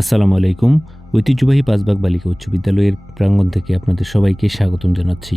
আসসালামু আলাইকুম। ঐতিহ্যবাহী পাঁচবাগ বালিকা উচ্চ বিদ্যালয়ের প্রাঙ্গণ থেকে আপনাদের সবাইকে স্বাগতম জানাচ্ছি।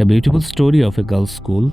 A beautiful story of a girls school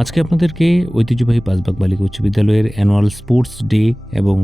আজকে আপনাদেরকে ঐতিহ্যবাহী পাঁচবাগ বালিকা উচ্চ বিদ্যালয়ের অ্যানুয়াল স্পোর্টস ডে এবং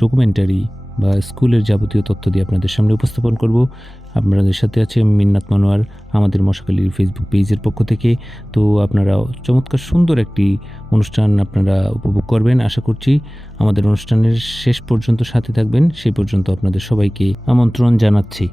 ডকুমেন্টারি বা স্কুলের যাবতীয় তথ্য দিয়ে আপনাদের সামনে উপস্থাপন করব। আপনাদের সাথে আছে মিন্নাত মানোয়ার, আমাদের মশাকালীর ফেসবুক পেজের পক্ষ থেকে। তো আপনারা চমৎকার সুন্দর একটি অনুষ্ঠান আপনারা উপভোগ করবেন, আশা করছি। আমাদের অনুষ্ঠানের শেষ পর্যন্ত সাথে থাকবেন সেই পর্যন্ত আপনাদের সবাইকে আমন্ত্রণ জানাচ্ছি।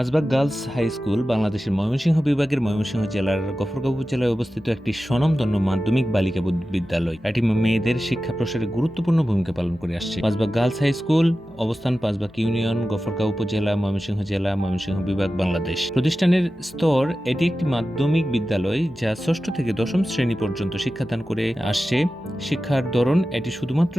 পাঁচবাগ গার্লস হাই স্কুল বাংলাদেশের ময়মনসিংহ বিভাগের ময়মনসিংহ জেলার গফরগাঁও উপজেলায় অবস্থিত একটি স্বনামধন্য মাধ্যমিক বালিকা বিদ্যালয়। এটি মেয়েদের শিক্ষা প্রসারে গুরুত্বপূর্ণ ভূমিকা পালন করে আসছে। পাঁচবাগ গার্লস হাই স্কুল, অবস্থান পাঁচবাগ ইউনিয়ন, গফরগাঁও উপজেলা, ময়মনসিংহ জেলা, ময়মনসিংহ বিভাগ, বাংলাদেশ। প্রতিষ্ঠানের স্তর, এটি একটি মাধ্যমিক বিদ্যালয় যা ষষ্ঠ থেকে দশম শ্রেণি পর্যন্ত শিক্ষাদান করে আসছে। শিক্ষার ধরন, এটি শুধুমাত্র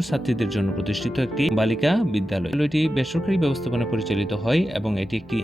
ছাত্রীদের জন্য প্রতিষ্ঠিত একটি বালিকা বিদ্যালয়। বিদ্যালয়টি বেসরকারি ব্যবস্থাপনা পরিচালিত হয় এবং এটি একটি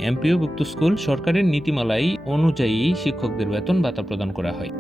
এমপিওভুক্ত স্কুল সরকারের নীতিমালাই অনুযায়ী শিক্ষকদের বেতন ভাতা প্রদান করা হয়।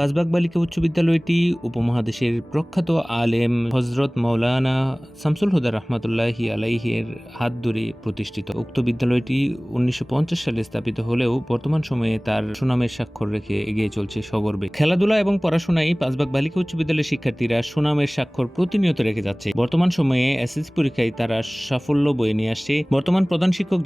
পাঁচবাগ বালিকা উচ্চ বিদ্যালয়টি উপমহাদেশের প্রখ্যাত আলেম হজরত মৌলানা শামসুল হুদা রহমতুল্লাহি আলাইহের হাত ধরে প্রতিষ্ঠিত। উক্ত বিদ্যালয়টি উনিশশো পঞ্চাশ সালে স্থাপিত হলেও বর্তমান সময়ে তার সুনামের স্বাক্ষর রেখে এগিয়ে চলছে সগর্বে খেলাধুলা এবং পড়াশোনায় পাঁচবাগ বালিকা উচ্চ বিদ্যালয়ের শিক্ষার্থীরা সুনামের স্বাক্ষর প্রতিনিয়ত রেখে যাচ্ছে। বর্তমান সময়ে এসএসসি পরীক্ষায় তারা সাফল্য বয়ে নিয়ে আসছে। বর্তমান প্রধান শিক্ষক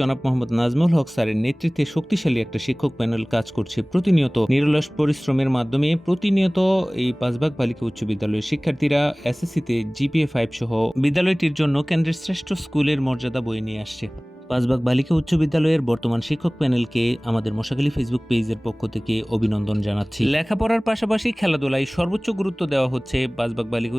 জনাব মোহাম্মদ নাজমুল হক স্যারের নেতৃত্বে শক্তিশালী একটা শিক্ষক প্যানেল কাজ করছে প্রতিনিয়ত। নিরলস পরিশ্রমের মাধ্যমে প্রতিনিয়ত এই পাঁচবাগ বালিকা উচ্চ বিদ্যালয়ের শিক্ষার্থীরা এসএসসিতে জিপিএ ফাইভ সহ বিদ্যালয়টির জন্য কেন্দ্রের শ্রেষ্ঠ স্কুলের মর্যাদা বয়ে নিয়ে আসছে। পাঁচবাগ বালিকা উচ্চ বিদ্যালয়ের বর্তমান শিক্ষক প্যানেলকে আমাদের মশাখালী ফেসবুক পেজের পক্ষ থেকে অভিনন্দন জানাচ্ছি। লেখাপড়ার পাশাপাশি খেলাধুলায় সর্বোচ্চ গুরুত্ব দেওয়া হচ্ছে পাঁচবাগ বালিকা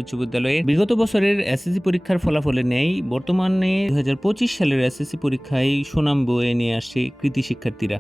উচ্চ বিদ্যালয়ে বিগত বছরের এসএসসি পরীক্ষার ফলাফলে নেই বর্তমানে দুই হাজার পঁচিশ সালের এসএসসি পরীক্ষায় সুনাম বয়ে নিয়ে আসছে কৃতি শিক্ষার্থীরা।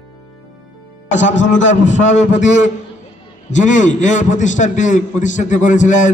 যিনি এই প্রতিষ্ঠানটি প্রতিষ্ঠিত করেছিলেন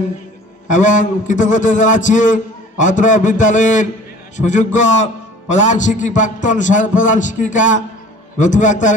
এবং কৃতজ্ঞতা জানাচ্ছি অত্র বিদ্যালয়ের সুযোগ্য প্রধান শিক্ষিক প্রাক্তন প্রধান শিক্ষিকা লতিফা আক্তার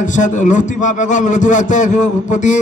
বেগম, লতিফা প্রতি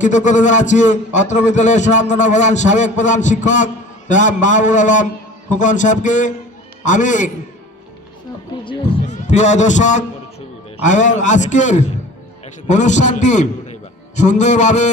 কৃতজ্ঞতা জানাচ্ছি অত্র বিদ্যালয়ের সুনামধন্য প্রধান সাবেক প্রধান শিক্ষক জনাব মাহবুব আলম খোকন সাহেবকে আমি প্রিয় দর্শক, এবং আজকের অনুষ্ঠানটি সুন্দরভাবে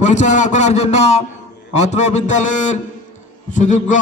পরিচালনা করার জন্য অত্র বিদ্যালয়ের সুযোগ্য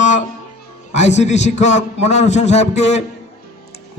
আইসিটি শিক্ষক মনোয়ার হোসেন সাহেবকে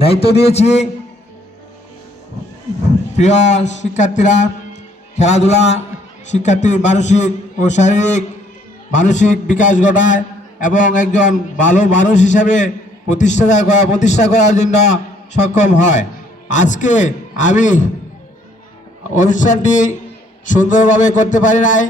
দায়িত্ব দিয়েছি। প্রিয় শিক্ষার্থীরা, খেলাধুলা শিক্ষার্থীর মানসিক ও শারীরিক মানসিক বিকাশ ঘটায় এবং একজন ভালো মানুষ হিসাবে প্রতিষ্ঠা করা প্রতিষ্ঠা করার জন্য সক্ষম হয়। আজকে আমি অনুষ্ঠানটি সুন্দরভাবে করতে পারি নাই।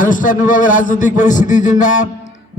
আনুষ্ঠানিকভাবে রাজনৈতিক পরিস্থিতির জন্য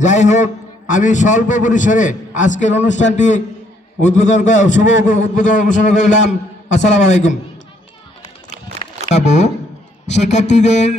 যাই হোক, আমি স্বল্প পরিসরে আজকের অনুষ্ঠানটি উদ্বোধন শুভ উদ্বোধন ঘোষণা করলাম। আসসালামু আলাইকুম। শিক্ষার্থীদের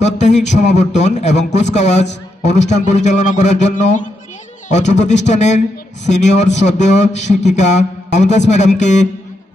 প্রত্যাহিক সমাবর্তন এবং কুচকাওয়াজ অনুষ্ঠান পরিচালনা করার জন্য অত্র প্রতিষ্ঠানের সিনিয়র শ্রদ্ধেয় শিক্ষিকা মমতাজ ম্যাডামকে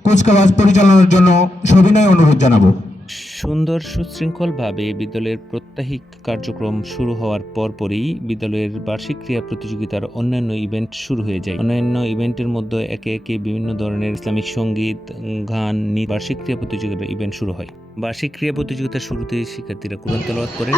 কুচকাওয়াজ পরিচালনার জন্য সবিনয় অনুরোধ জানাব। সুন্দর সুশৃঙ্খলভাবে বিদ্যালয়ের প্রত্যাহিক কার্যক্রম শুরু হওয়ার পরপরই বিদ্যালয়ের বার্ষিক ক্রীড়া প্রতিযোগিতার অন্যান্য ইভেন্ট শুরু হয়ে যায়। অন্যান্য ইভেন্টের মধ্যে একে একে বিভিন্ন ধরনের ইসলামিক সংগীত, গান বার্ষিক ক্রীড়া প্রতিযোগিতার ইভেন্ট শুরু হয়। বার্ষিক ক্রীড়া প্রতিযোগিতার শুরুতে শিক্ষার্থীরা কোরআন করেন।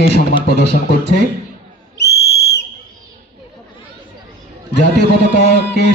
পতাকাকে সম্মান প্রদর্শন করছে? জাতীয় পতাকাকে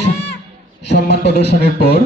সম্মান প্রদর্শনের পর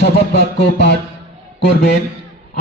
শপথ বাক্য পাঠ করবেন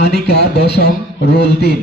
আনিকা দশম রোল তিন।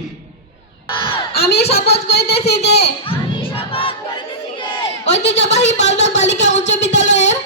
আমি শপথ করিতেছি যে ঐতিহ্যবাহী বালক বালিকা উচ্চ বিদ্যালয়ের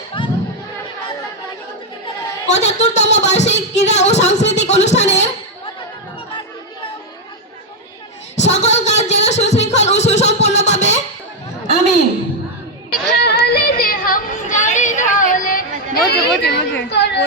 পঁচাত্তরতম বার্ষিক ক্রীড়া ও সাংস্কৃতিক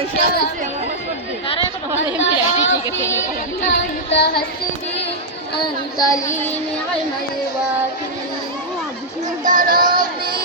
أنت حسبي أنت لي نعم الوكيل أنت ربي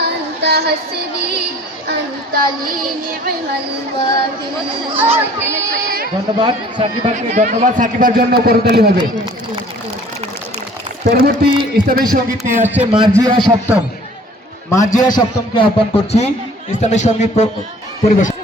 أنت حسبي أنت لي نعم الوكيل ধন্যবাদ সাকিবাকে ধন্যবাদ সাকিবার জন্য করতালি হবে পরবর্তী ইসলামী সঙ্গীত নিয়ে আসছে মার্জিয়া সপ্তম মার্জিয়া সপ্তমকে আহ্বান করছি ইসলামী সঙ্গীত প- পরিবেশন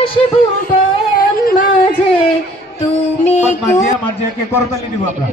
আকাশ মাঝে তুমি মার্জিয়া করতালি দিব আমরা।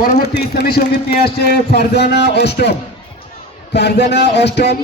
পরবর্তী ইসলামী সংগীত নিয়ে আসছে ফারজানা অষ্টম। ফারজানা অষ্টম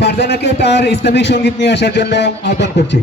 ফারজানাকে তার ইসলামিক সংগীত নিয়ে আসার জন্য আহ্বান করছি।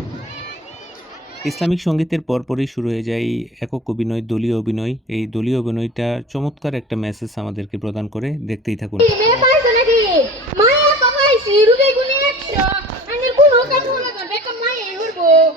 ইসলামিক সঙ্গীতের পরপরই শুরু হয়ে যায় একক অভিনয় দলীয় অভিনয়। এই দলীয় অভিনয়টা চমৎকার একটা মেসেজ আমাদেরকে প্রদান করে। দেখতেই থাকুন।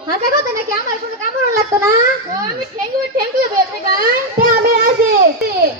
হাজা কথা নাকি আমার কোনো কাম হলো লাগতো না? আমি থ্যাংক ইউ বলতে গান তে আমি আছে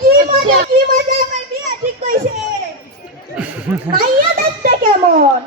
কি মজা কি মজা আমার বিয়া ঠিক কইছে। মাইয়া দেখতে কেমন?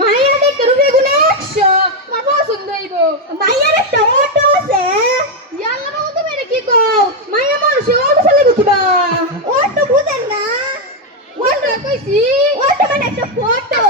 মাইয়া দেখতে রুবে গুনে একশো আমার পছন্দ হইব। মাইয়ার একটা অটো আছে। ইয়াল্লা বাবু তুমি এটা কি কও? মাইয়া মানুষ অটো চালাবো কিবা অটো বুঝেন না। অটো কইছি। অটো মানে একটা ফটো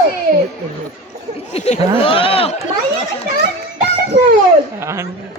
মাইয়া আন্ডার ফুল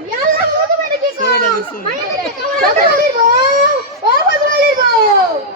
ইয়াল্লা এটা কি কও মাইয়া দেখতে কেমন আছে ও বদলালিব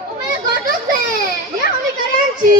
ও মাইয়া গটছে ইয়া আমি কারেন্সি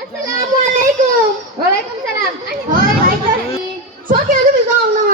আসসালামু আলাইকুম ওয়ালাইকুম সালাম হয় আইতাছি সকে তুমি যাও না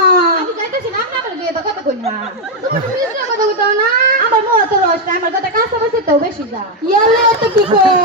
আমি যাইতাছি না আপনি আমার বিয়ে কথা কই না তুমি মিশ্র কথা কইতাও না আমার মোহ তো রস আমার কথা কাছে বসে তো বেশি যা। ইয়াল্লা তো কি কই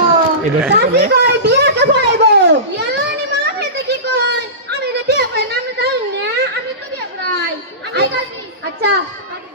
কাজী কই বিয়ে কে পড়াইবো ইয়াল্লা নি মা খেতে কি কই আমি রে বিয়ে পড়াই না আমি জানি না আমি তো বিয়ে পড়াই আমি কাজী আচ্ছা Kazi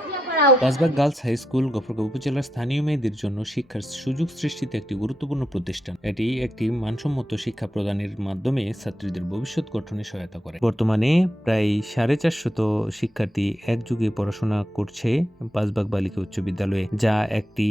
Kazbag girls high school Gafargaon উপজেলার স্থানীয় মেয়েদের জন্য শিক্ষার সুযোগ সৃষ্টিতে একটি গুরুত্বপূর্ণ প্রতিষ্ঠান। এটি একটি মানসম্মত শিক্ষা প্রদানের মাধ্যমে ছাত্রীদের ভবিষ্যৎ গঠনে সহায়তা করে। বর্তমানে প্রায় সাড়ে চারশত শিক্ষার্থী একযুগে পড়াশোনা করছে পাঁচবাগ বালিকা উচ্চ বিদ্যালয়ে, যা একটি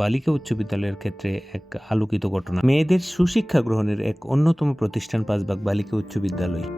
বালিকা উচ্চ বিদ্যালয়ের ক্ষেত্রে এক আলোকিত ঘটনা। মেয়েদের সুশিক্ষা গ্রহণের এক অন্যতম প্রতিষ্ঠান পাঁচবাগ বালিকা উচ্চ বিদ্যালয়।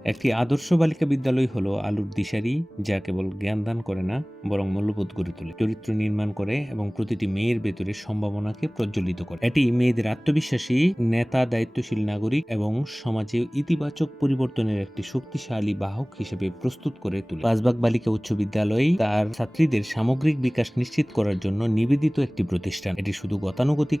একটি আদর্শ বালিকা বিদ্যালয় হলো আলুর দিশারি, যা কেবল জ্ঞান দান করে না, বরং মূল্যবোধ গড়ে তোলে। চরিত্র নির্মাণ করে এবং প্রতিটি মেয়ের ভেতরে সম্ভাবনাকে প্রজ্বলিত করে। এটি মেয়েদের আত্মবিশ্বাসী, নেতা, দায়িত্বশীল নাগরিক এবং সমাজে ইতিবাচক পরিবর্তনের একটি শক্তিশালী বাহক হিসেবে প্রস্তুত করে তোলে। পাঁচবাগ বালিকা উচ্চ বিদ্যালয় তার ছাত্রীদের সামগ্রিক বিকাশ নিশ্চিত করার জন্য নিবেদিত একটি প্রতিষ্ঠান। এটি শুধু গতানুগতিক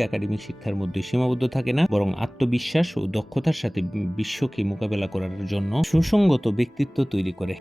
একাডেমিক শিক্ষার মধ্যে সীমাবদ্ধ থাকে না, বরং আত্মবিশ্বাস ও দক্ষতার সাথে বিশ্বকে মোকাবেলা করার জন্য সুসংগত ব্যক্তিত্ব তৈরি করে।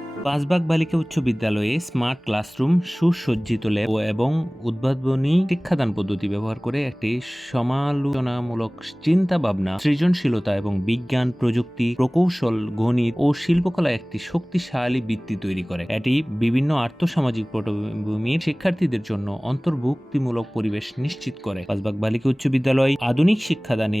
পাঁচবাগ বালিকা উচ্চ বিদ্যালয়ে স্মার্ট ক্লাসরুম, সুসজ্জিত ল্যাব এবং উদ্ভাবনী শিক্ষাদান পদ্ধতি ব্যবহার করে একটি সমালোচনামূলক চিন্তা ভাবনা সৃজনশীলতা এবং বিজ্ঞান, প্রযুক্তি, প্রকৌশল, গণিত ও শিল্পকলা একটি শক্তিশালী ভিত্তি তৈরি করে। এটি বিভিন্ন আর্থসামাজিক পটভূমির শিক্ষার্থীদের জন্য অন্তর্ভুক্তিমূলক পরিবেশ নিশ্চিত করে। পাঁচবাগ বালিকা উচ্চ বিদ্যালয় আধুনিক শিক্ষাদানে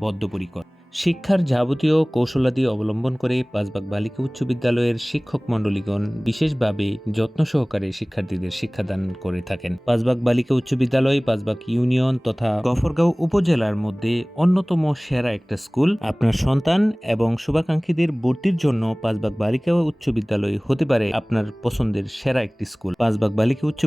বদ্ধপরিকর। শিক্ষার যাবতীয় কৌশলাদি অবলম্বন করে পাঁচবাগ বালিকা উচ্চ বিদ্যালয়ের শিক্ষক মণ্ডলীগণ বিশেষভাবে যত্ন সহকারে শিক্ষার্থীদের শিক্ষাদান করে থাকেন। পাঁচবাগ বালিকা উচ্চ বিদ্যালয়, পাঁচবাগ ইউনিয়ন তথা গফরগাঁও উপজেলার মধ্যে অন্যতম সেরা একটা স্কুল। আপনার সন্তান এবং শুভাকাঙ্ক্ষীদের ভর্তির জন্য পাঁচবাগ বালিকা উচ্চ বিদ্যালয় হতে পারে আপনার পছন্দের সেরা একটি স্কুল। পাঁচবাগ বালিকা উচ্চ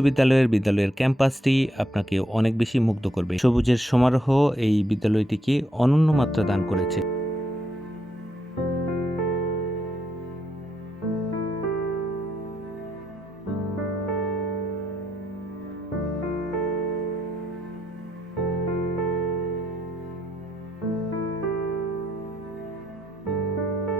বিদ্যালয়ের বিদ্যালয়ের ক্যাম্পাসটি আপনাকে অনেক বেশি মুগ্ধ করবে। সবুজের সমারোহ এই বিদ্যালয়টিকে অনন্য মাত্রা দান করেছে।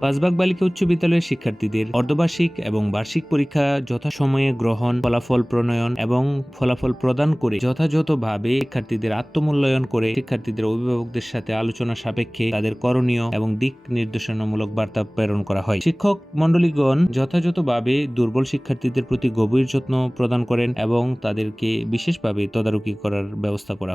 পাঁচবাগ বালিকা উচ্চ বিদ্যালয়ের শিক্ষার্থীদের অর্ধবার্ষিক এবং বার্ষিক পরীক্ষা যথাসময়ে গ্রহণ, ফলাফল প্রণয়ন এবং ফলাফল প্রদান করে যথাযথভাবে শিক্ষার্থীদের আত্মমূল্যায়ন করে শিক্ষার্থীদের অভিভাবকদের সাথে আলোচনা সাপেক্ষে তাদের করণীয় এবং দিক নির্দেশনামূলক বার্তা প্রেরণ করা হয়। শিক্ষক মণ্ডলীগণ যথাযথভাবে দুর্বল শিক্ষার্থীদের প্রতি গভীর যত্ন প্রদান করেন এবং তাদেরকে বিশেষভাবে তদারকি করার ব্যবস্থা করা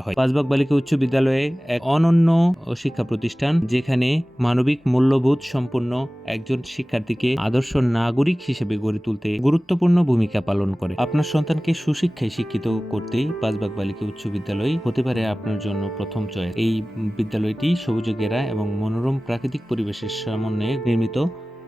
হয়। পাঁচবাগ বালিকা উচ্চ বিদ্যালয়ে এক অনন্য শিক্ষা প্রতিষ্ঠান যেখানে মানবিক মূল্যবোধ সম্পন্ন একজন শিক্ষার্থীকে আদর্শ নাগরিক হিসেবে গড়ে তুলতে গুরুত্বপূর্ণ ভূমিকা পালন করে। আপনার সন্তানকে সুশিক্ষায় শিক্ষিত করতে পাঁচবাগ বালিকা উচ্চ বিদ্যালয় হতে পারে আপনার জন্য প্রথম চয়েস। এই বিদ্যালয়টি সবুজ ঘেরা এবং মনোরম প্রাকৃতিক পরিবেশের সমন্বয়ে নির্মিত।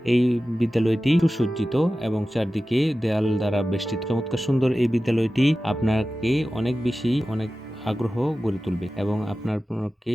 এই বিদ্যালয়টি সুসজ্জিত এবং চারদিকে দেয়াল দ্বারা বেষ্টিত। চমৎকার সুন্দর এই বিদ্যালয়টি আপনাকে অনেক বেশি অনেক আগ্রহ গড়ে তুলবে এবং আপনাকে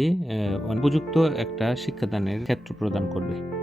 উপযুক্ত একটা শিক্ষাদানের ক্ষেত্র প্রদান করবে।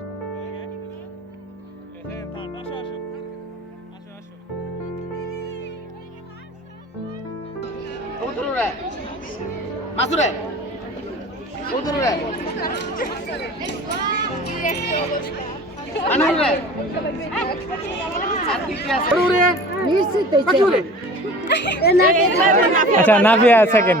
আচ্ছা নাভিয়া সেকেন্ড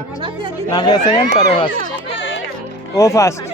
নাভিয়া সেকেন্ড তারও ফার্স্ট ও ফার্স্ট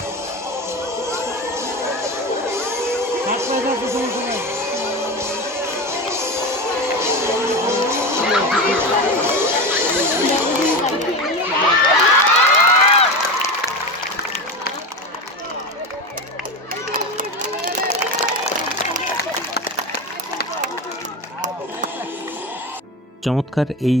চমৎকার এই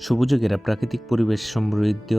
সবুজে ঘেরা প্রাকৃতিক পরিবেশ সমৃদ্ধ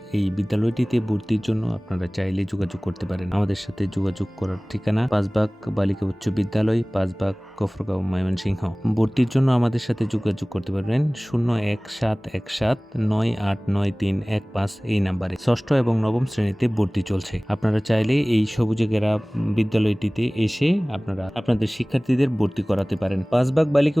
এই বিদ্যালয়টিতে ভর্তির জন্য আপনারা চাইলে যোগাযোগ করতে পারেন। আমাদের সাথে যোগাযোগ করার ঠিকানা পাঁচবাগ বালিকা উচ্চ বিদ্যালয়, পাঁচবাগ কফরগাঁও, ময়মনসিংহ। ভর্তির জন্য আমাদের সাথে যোগাযোগ করতে পারবেন শূন্য এক সাত এক সাত নয় আট নয় তিন এক পাঁচ এই নাম্বারে। ষষ্ঠ এবং নবম শ্রেণীতে ভর্তি চলছে। আপনারা চাইলে এই সবুজে ঘেরা বিদ্যালয়টিতে এসে আপনারা আপনাদের শিক্ষার্থীদের ভর্তি করাতে পারেন। পাঁচবাগ বালিকা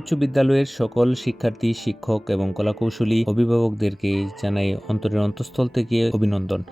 উচ্চ বিদ্যালয়ের সকল শিক্ষার্থী শিক্ষক এবং কলাকৌশলী অভিভাবকদেরকে জানাই অন্তরের অন্তঃস্থল থেকে অভিনন্দন।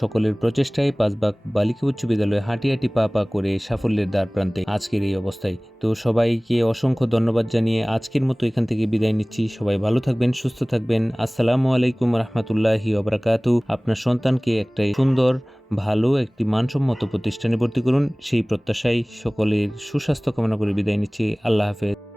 সকলের প্রচেষ্টায় পাঁচবাগ বালিকা উচ্চ বিদ্যালয়ে হাঁটি হাঁটি পা পা করে সাফল্যের দ্বার প্রান্তে আজকের এই অবস্থায়। তো সবাইকে অসংখ্য ধন্যবাদ জানিয়ে আজকের মতো এখান থেকে বিদায় নিচ্ছি। সবাই ভালো থাকবেন, সুস্থ থাকবেন। আসসালামু আলাইকুম রহমতুল্লাহি অবরাকাতু আপনার সন্তানকে একটা সুন্দর, ভালো, একটি মানসম্মত প্রতিষ্ঠানে ভর্তি করুন। সেই প্রত্যাশায় সকলের সুস্বাস্থ্য কামনা করে বিদায় নিচ্ছি। আল্লাহ হাফেজ।